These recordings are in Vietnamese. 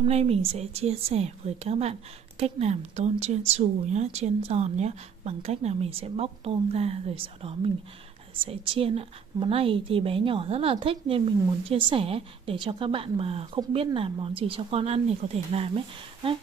Hôm nay mình sẽ chia sẻ với các bạn cách làm tôm chiên xù nhá, chiên giòn nhá Bằng cách là mình sẽ bóc tôm ra rồi sau đó mình à, sẽ chiên ạ. Món này thì bé nhỏ rất là thích nên mình muốn chia sẻ Để cho các bạn mà không biết làm món gì cho con ăn thì có thể làm ấy. Đấy,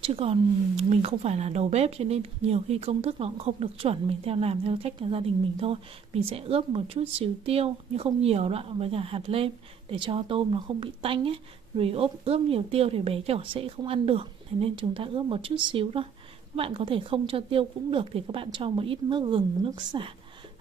chứ còn mình không phải là đầu bếp cho nên nhiều khi công thức nó cũng không được chuẩn. Mình theo làm theo cách của gia đình mình thôi. Mình sẽ ướp một chút xíu tiêu nhưng không nhiều đoạn với cả hạt lêm để cho tôm nó không bị tanh ấy. Rồi ướp ướp nhiều tiêu thì bé nhỏ sẽ không ăn được. Thế nên chúng ta ướp một chút xíu thôi. Các bạn có thể không cho tiêu cũng được thì các bạn cho một ít nước gừng nước xả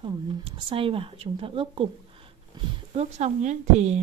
um, xay vào chúng ta ướp cùng ướp xong nhé, thì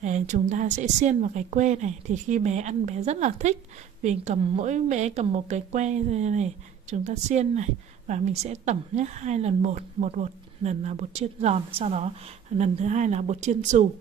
à, chúng ta sẽ xiên vào cái que này. Thì khi bé ăn, bé rất là thích. Vì cầm, mỗi bé cầm một cái que này, chúng ta xiên này, và mình sẽ tẩm nhé, hai lần bột. Một bột, lần là bột chiên giòn, sau đó lần thứ hai là bột chiên xù.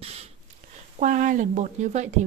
Qua hai lần bột như vậy thì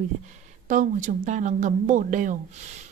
tôm của chúng ta nó ngấm bột đều.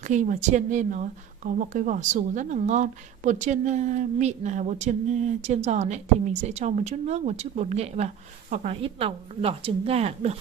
Khi mà chiên lên nó có một cái vỏ xù rất là ngon. Bột chiên ờ, mịn là bột chiên ờ, chiên giòn ấy, thì mình sẽ cho một chút nước, một chút bột nghệ vào, hoặc là ít lòng đỏ trứng gà cũng được.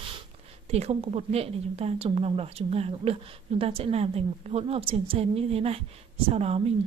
Thì không có bột nghệ thì chúng ta dùng lòng đỏ trứng gà cũng được. Chúng ta sẽ làm thành một cái hỗn hợp sền sền như thế này. Sau đó mình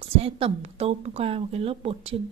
sẽ tẩm tôm qua một cái lớp bột chiên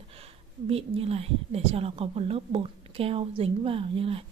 mịn như này, để cho nó có một lớp bột keo dính vào như này.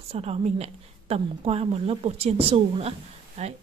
Sau đó mình lại tẩm qua một lớp bột chiên xù nữa. Đấy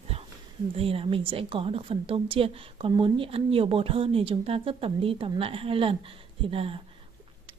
thì là mình sẽ có được phần tôm chiên. Còn muốn ăn nhiều bột hơn thì chúng ta cứ tẩm đi tẩm lại hai lần thì là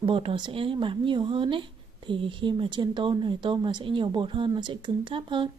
bột nó sẽ bám nhiều hơn ấy. Thì khi mà chiên tôm thì tôm nó sẽ nhiều bột hơn nó sẽ cứng cáp hơn.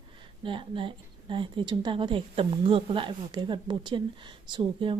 Đấy, đấy đây thì chúng ta có thể tẩm ngược lại vào cái vật bột chiên xù kia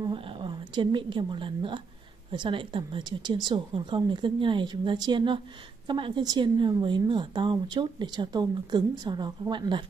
chiên mịn kia một lần nữa rồi sau lại tẩm vào chiều chiên sổ còn không thì cứ như này chúng ta chiên thôi. Các bạn cứ chiên với nửa to một chút để cho tôm nó cứng sau đó các bạn lật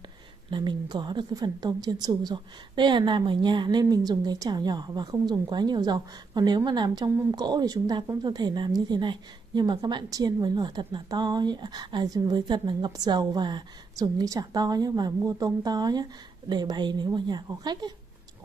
là mình có được cái phần tôm chiên xù rồi. Đây là làm ở nhà nên mình dùng cái chảo nhỏ và không dùng quá nhiều dầu. Còn nếu mà làm trong mâm cỗ thì chúng ta cũng có thể làm như thế này. Nhưng mà các bạn chiên với lửa thật là to à, với thật là ngập dầu và dùng cái chảo to nhé mà mua tôm to nhé để bày nếu mà nhà có khách ấy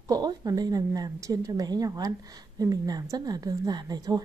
cỗ còn đây là mình làm chiên cho bé nhỏ ăn. Nên mình làm rất là đơn giản này thôi.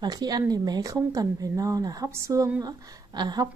Và khi ăn thì bé không cần phải no là hóc xương nữa. À, hóc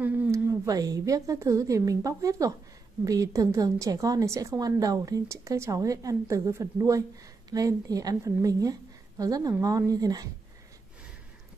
vẩy viết các thứ thì mình bóc hết rồi. Vì thường thường trẻ con này sẽ không ăn đầu nên các cháu ấy ăn từ cái phần đuôi lên thì ăn phần mình ấy. Nó rất là ngon như thế này.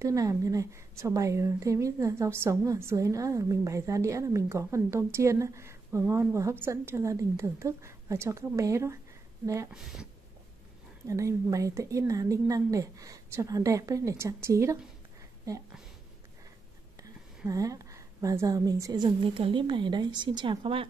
Cứ làm như này. Sau bày thêm ít rau sống ở dưới nữa. Rồi mình bày ra đĩa là mình có phần tôm chiên đó, vừa ngon vừa hấp dẫn cho gia đình thưởng thức và cho các bé thôi. Đấy ạ ở đây mình bày tự in là đinh năng để cho nó đẹp đấy để trang trí đó. Đấy. đấy và giờ mình sẽ dừng cái clip này ở đây. Xin chào các bạn.